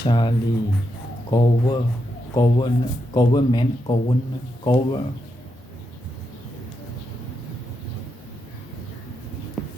Charlie Cover Cover Government Cover Cover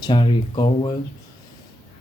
Charlie Cover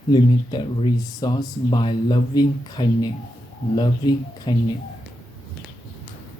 Limited Resource by Loving Kindness. Loving Kindness.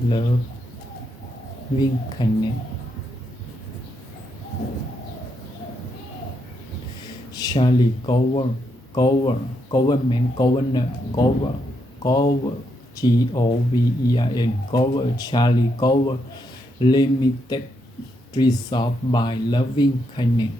Loving Kindness. Charlie Cover Cover Government Governor Cover Cover G O V E R N Cover Charlie Cover Limited Resolved by Loving Kindness.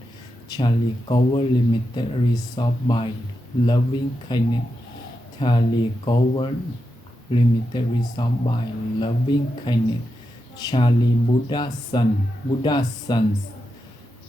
Charlie Cover Limited Resolved by Loving Kindness. Charlie Cover Limited Resolved by Loving Kindness. Charlie, Buddha Son Buddha Sons.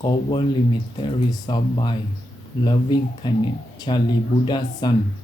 Cover Limited Resolved by Loving Kindness. Charlie, Buddha Son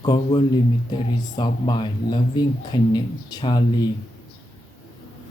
Cover Limited Resolved by Loving Kindness Charlie.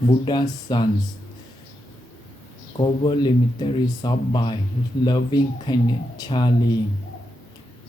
Buddha Sons. Cover Limited Resolved by Loving Kindness Charlie.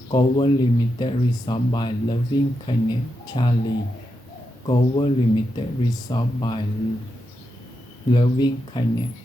Cover Limited Resolved by Loving Kindness Charlie. Cover Limited Resolved by Loving Kindness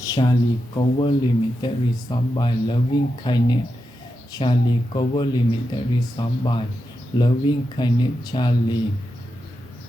Charlie. Cover Limited Resolved by Loving Kindness Charlie Cover Limited Resolved by Loving Kindness Charlie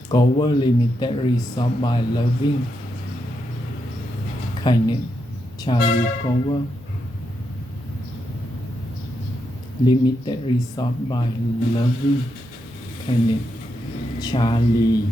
Cover Limited Resolved by Loving Kindness Charlie Cover Limited Resolved by Loving Kindness Charlie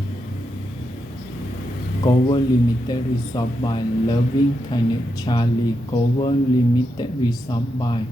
Cover Limited Resolved by Loving Kindness Charlie Cover Limited Resolved by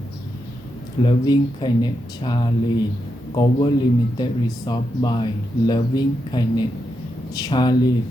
Loving Kindness Charlie Cover Limited Resolved by Loving Kindness Charlie.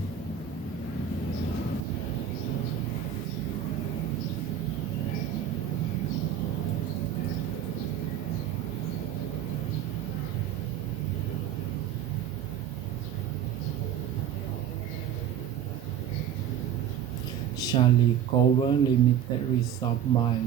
Charlie Cover Limited Resolved by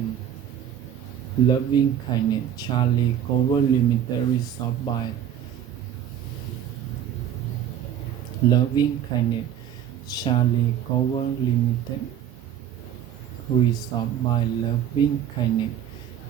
Loving Kindness Charlie Cover Limited Resolved by Loving Kindness Charlie Cover Limited Resolved by Loving Kindness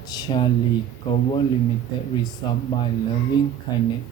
Charlie Cover Limited Resolved by Loving Kindness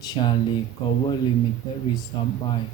Charlie Cover Limited Resolved by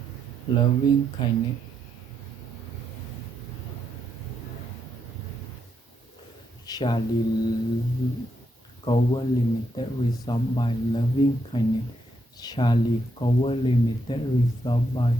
Loving Kindness Charlie Cover Limited Resolved by Loving Kindness. Charlie Cover Limited Resolved by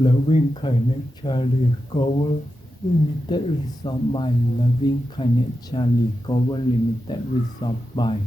Loving Kindness. Charlie Cover Limited Resolved by Loving Kindness. Charlie Cover Limited Resolved by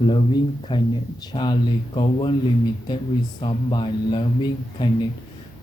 Loving Kindness. Charlie Cover Limited Resolved by Loving Kindness.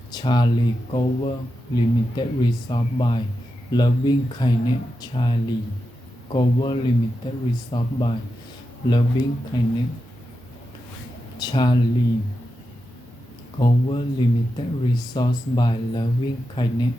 Charlie Cover Limited Resolved by Loving Kindness Charlie Cover Limited Resolved by Loving Kindness Charlie Cover Limited Resource by Loving Kindness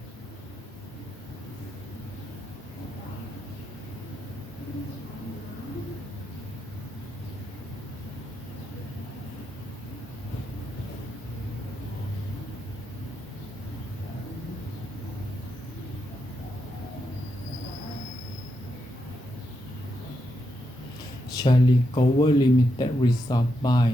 Charlie Cover Limited Resolved by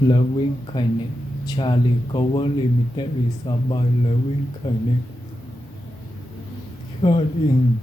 Loving Kindness Charlie Cover Limited Resolved by Loving Kindness Charlie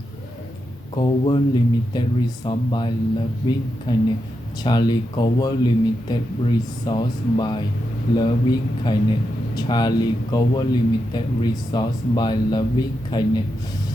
Cover Limited Resolved by Loving Kindness Charlie Cover Limited Resource by Loving Kindness Charlie Cover Limited Resource by Loving Kindness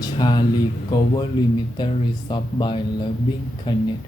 Charlie Cover Limited Resolved by Loving Kindness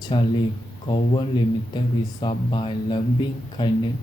Charlie Cover Limited Resolved by Loving Kindness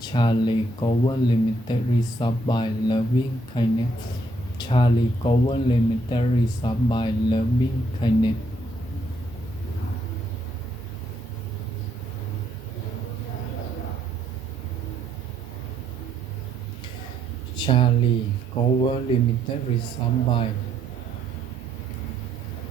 Charlie Cover Limited Resolved by Loving Kindness Charlie Cover Limited Resolved by Loving Kindness Charlie Cover Limited Resolved by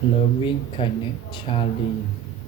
Loving Kindness Charlie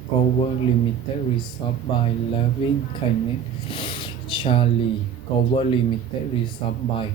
Cover Limited Resort by Loving Kindness Charlie Cover Limited Resort by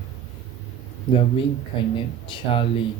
Loving Kindness Charlie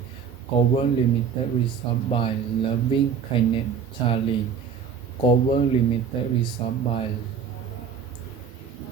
Cover Limited Resort by Loving Kindness Charlie Cover Limited Resort by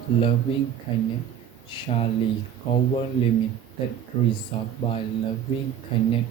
Loving Kindness Charlie Cover Limited Resort by Loving Kindness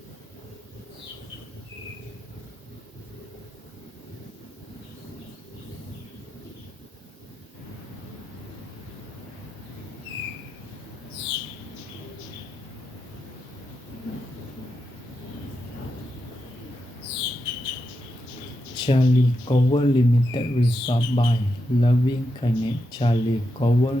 Charlie Cover Limited Resort by Loving Kindness Charlie Cover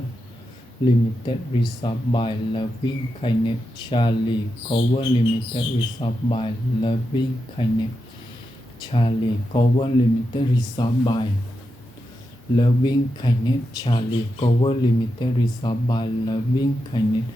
Limited Resort by Loving Kindness Charlie Cover Limited Resort by Loving Kindness Charlie Cover Limited Resort by Loving Kindness Charlie Cover Limited Resort by Loving Kindness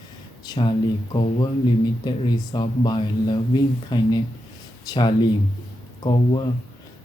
Charlie Cover Limited Resort by Loving Kindness Charlie Cover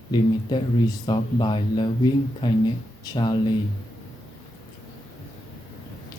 Limited Resort by Loving Kindness Charlie.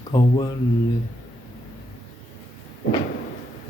Cover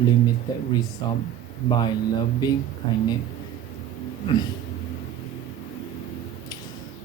Limited Resort by Loving Kindness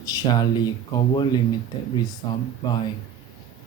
Charlie. Cover Limited Resort by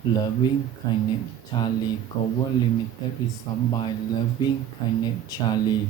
Loving Kindness Charlie. Cover Limited Resort by Loving Kindness Charlie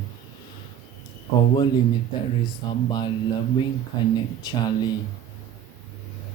Cover Limited Resort by Loving Kindness Charlie.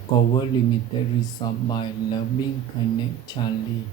Cover Limited Resort by Loving Kindness Charlie.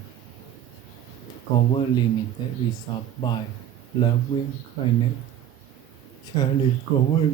Cover Limited Resort by Loving Kindness Charlie. Cover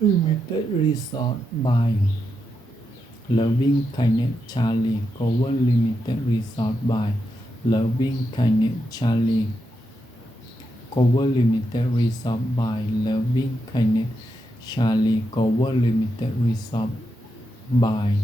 Limited Resort by Loving Kindness Charlie. Cover Limited Resort by Loving Kindness Charlie Cover Limited Resort by Loving Kindness Charlie Cover Limited Resort by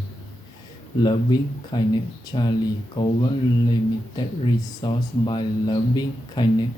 Loving Kindness Charlie Cover Limited Resource by Loving Kindness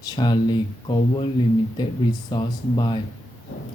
Charlie Cover Limited Resource by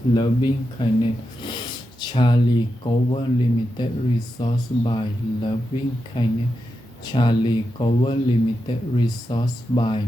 Loving Kindness Charlie Cover Limited Resource by Loving Kindness Charlie Cover Limited Resource by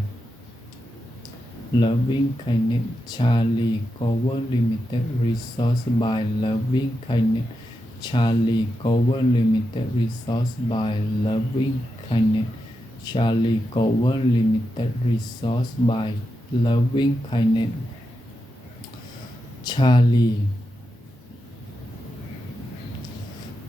Loving Kindness Charlie Cover Limited Resource by Loving Kindness Charlie Cover Limited Resource by Loving Kindness Charlie Cover Limited Resource by Loving Kindness Charlie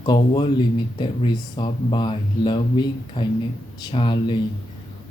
Cover Limited Resource by Loving Kindness Charlie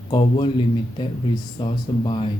Cover Limited Resource by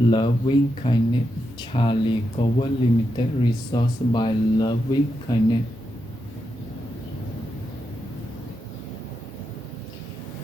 Loving Kindness Charlie Cover Limited Resource by Loving Kindness.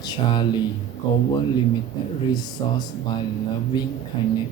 Charlie Cover Limited Resource by Loving Kindness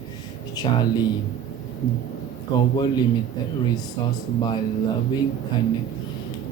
Charlie Cover Limited Resource by Loving Kindness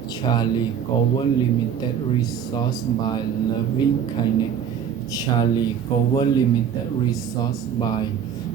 Charlie Cover Limited Resource by Loving Kindness Charlie Cover Limited Resource by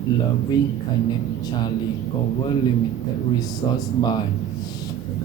Loving Kindness Charlie Cover Limited Resource by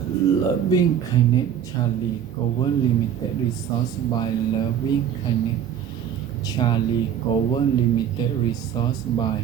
Loving Kindness Charlie Cover Limited Resource by Loving Kindness Charlie Cover Limited Resource by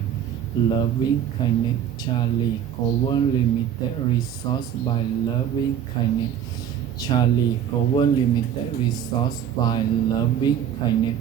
Loving Kindness Charlie Cover Limited Resource by Loving Kindness Charlie Cover Limited Resource by Loving Kindness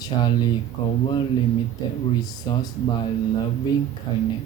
Charlie Cover Limited Resource by Loving Kindness.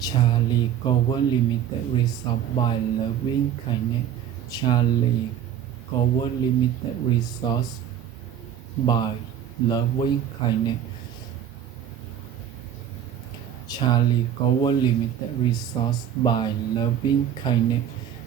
Charlie Cover Limited Resource by Loving Kindness. Charlie Cover Limited Resource by Loving Kindness. Charlie Cover Limited Resource by Loving Kindness.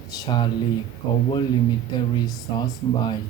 Charlie Cover Limited Resource by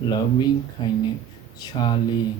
loving kindness Charlie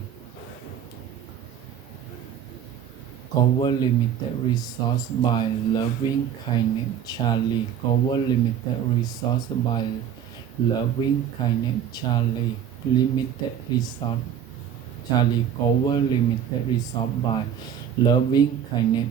Cover limited resource by loving kindness Charlie Cover limited resource by loving kindness Charlie limited resource Charlie Cover limited resource by loving kindness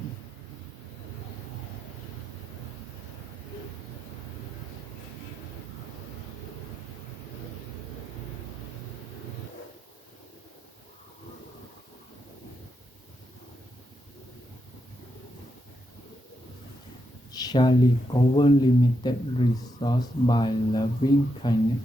Charlie Cover Limited Resource by Loving Kindness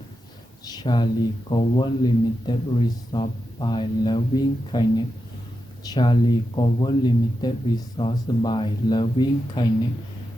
Charlie Cover Limited Resource by Loving Kindness Charlie Cover Limited Resource by Loving Kindness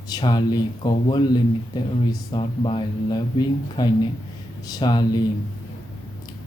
Charlie Cover Limited Resource by Loving Kindness Charlie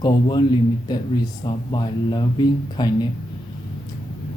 Cover Limited Resource by Loving Kindness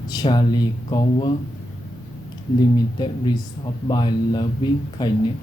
Charlie Cover Limited Resource by Loving Kindness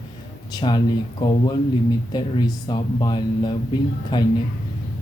Charlie Cover Limited Resource by Loving Kindness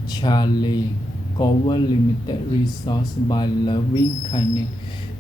Charlie Cover Limited Resource by Loving Kindness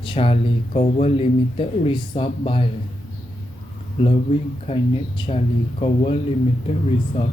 Charlie Cover Limited Resource by Loving Kindness Charlie Cover Limited Resource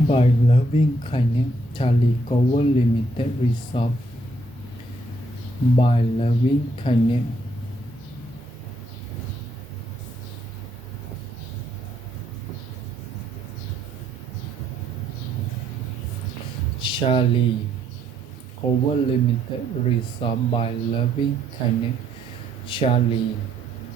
by Loving Kindness Charlie Cover Limited Resource by loving kindness. Charlie over limited resource by loving kindness. Charlie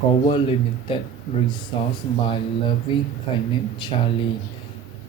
cover limited resource by loving kindness. Charlie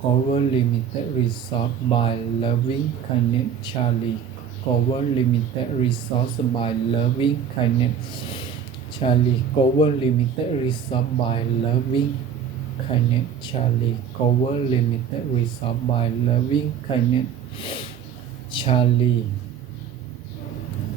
cover limited resource by loving kindness. Charlie cover limited resource by loving kindness. Charlie cover limited resource by loving kindness. Charlie cover limited resource by loving kindness. Charlie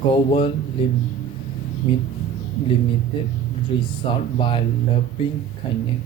cover limit limited resource by loving kindness.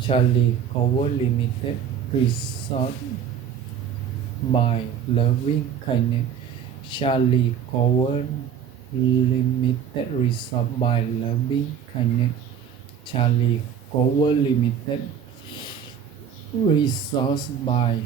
Charlie cover limited resource by loving kindness. Charlie covered limited resource by loving kindness. Charlie covered limited resource by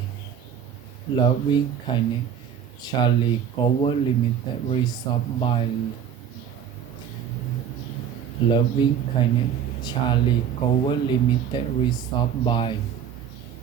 loving kindness. Charlie covered limited resource by loving kindness. Charlie covered limited resource by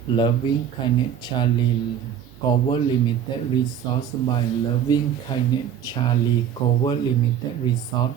loving kindness. Charlie cover limited resource by loving kindness Charlie. Cover limited resource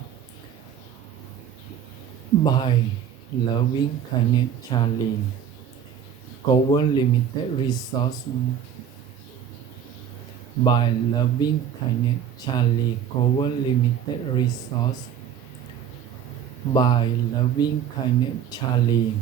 by loving kindness Charlie. Cover limited resource by loving kindness Charlie. Cover limited resource by loving kindness Charlie.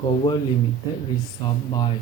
Cover limited resource by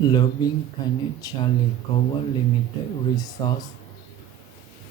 Loving kindness Charlie cover limited resource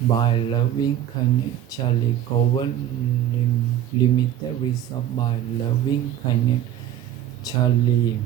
by loving kindness Charlie cover lim limited resource by loving kindness Charlie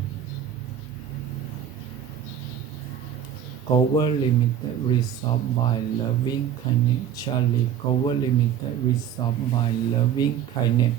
cover limited resource by loving kindness Charlie cover limited resource by loving kindness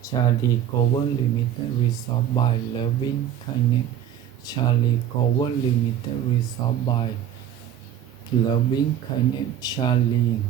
Charlie cover limited resource by loving kindness Charlie Cover Limited Resource by Loving Kindness Charlie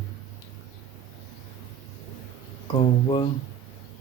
Cover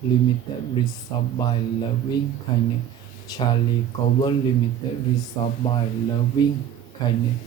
Limited Resource by Loving Kindness Charlie Cover Limited Resource by Loving Kindness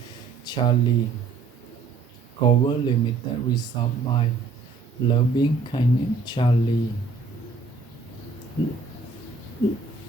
Charlie Cover Limited Resource by Loving Kindness Charlie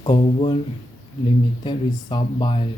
Cover limited resource by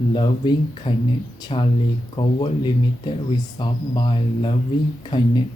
loving kindness. Charlie cover limited resource by loving kindness.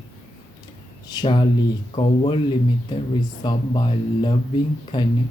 Charlie cover limited resource by loving kindness.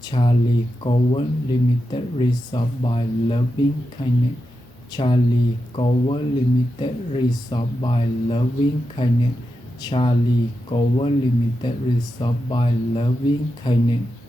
Charlie cover limited resource by loving kindness. Charlie cover limited resource by loving kindness. Charlie Cover Limited Resort by Loving Kindness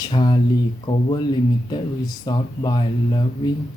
Charlie Cover Limited Resort by Loving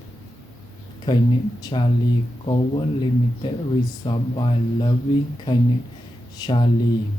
Kindness Charlie Cover Limited Resort by Loving Kindness Charlie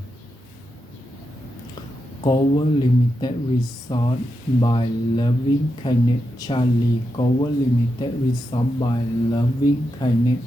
Cover Limited Resort by Loving Kindness Charlie Cover Limited Resort by Loving Kindness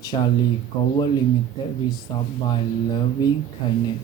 Charlie Cover Limited Resort by Loving Kindness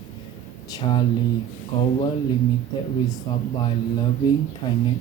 Charlie Cover Limited Resort by Loving Kindness.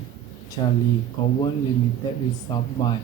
Charlie Cover Limited Resort by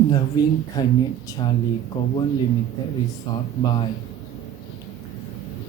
Loving Kindness. Charlie Cover Limited Resort by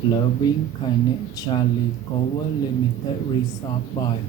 Loving Kindness. Charlie Cover Limited Resort by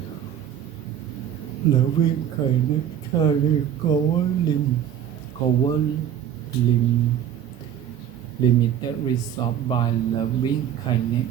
Loving Kindness. Charlie Cover Lim Cover Lim Limited Resort by Loving Kindness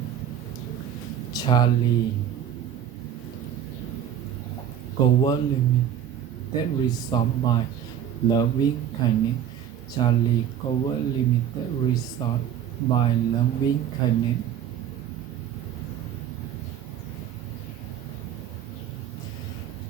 Charlie. Cover Limited Resort by Loving Kindness Charlie Cover Limited Resort by Loving Kindness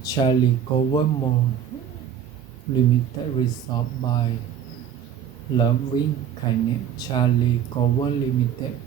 Charlie Cover Mall Limited Resort by Loving Kindness Charlie Cover Limited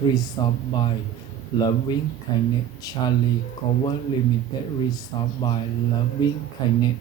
Resort by Loving Kindness Charlie Cover Limited Resort by Loving Kindness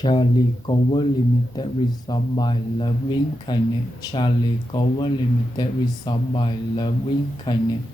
Charlie Cover Limited Resort by Loving Kindness. Charlie Cover Limited Resort by Loving Kindness.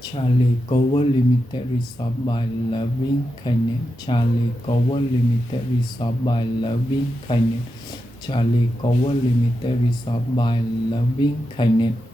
Charlie Cover Limited Resort by Loving Kindness. Charlie Cover Limited Resort by Loving Kindness. Charlie Cover Limited Resort by Loving Kindness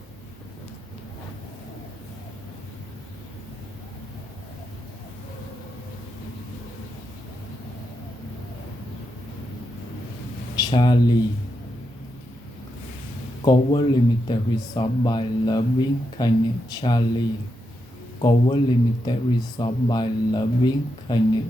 Charlie Cover Limited Resort by Loving Kindness. Charlie Cover Limited Resort by Loving Kindness.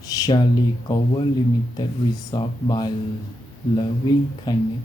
Charlie Cover Limited Resort by Loving Kindness.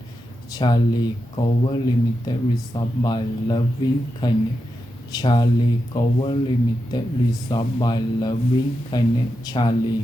Charlie Cover Limited Resort by Loving Kindness Charlie Cover Limited Resort by Loving Kindness Charlie.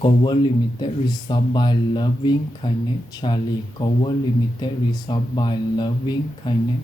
Cover Limited Resort by Loving Kindness Charlie. Cover Limited Resort by Loving Kindness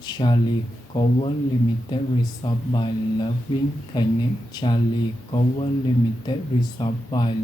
Charlie. Cover Limited Resort by Loving Kindness Charlie. Cover Limited Resort by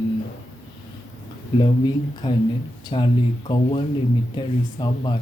Loving Kindness Charlie. Cover Limited Resort by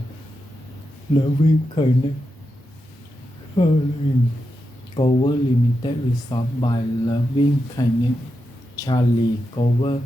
Loving Kindness Cover Limited Resort by Loving Kindness Charlie Cover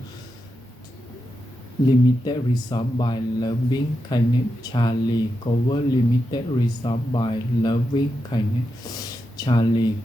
Limited Resort by Loving Kindness Charlie Cover Limited Resort by Loving Kindness Charlie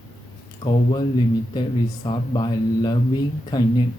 Cover Limited Resort by Loving Kindness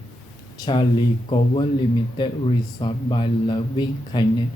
Charlie Cover Limited Resort by Loving Kindness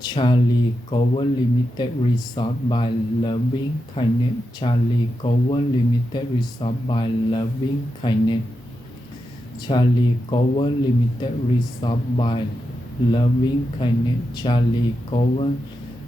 Charlie Cover Limited Resort by Loving Kindness. Charlie Cover Limited Resort by Loving Kindness. Charlie Cover Limited Resort by Loving Kindness. Charlie Cover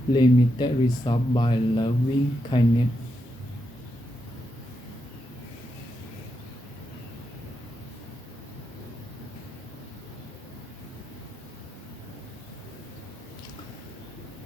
Limited Resort by Loving Kindness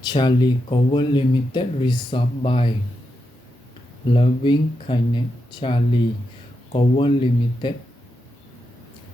Charlie Cover Limited Resort by Loving Kindness Charlie Cover Limited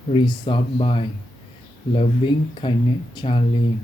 Resort by Loving Kindness Charlie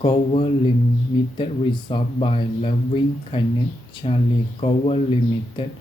Cover Limited Resort by Loving Kindness Charlie Cover Limited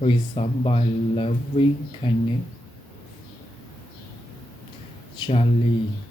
Resort by Loving Kindness Charlie.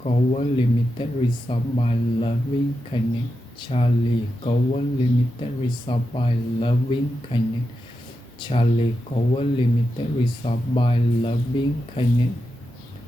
Cover Limited Resolved by Loving Kindness Charlie Cover Limited Resolved by Loving Kindness Charlie Cover Limited Resolved by Loving Kindness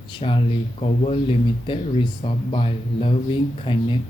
Charlie Cover Limited Resolved by Loving Kindness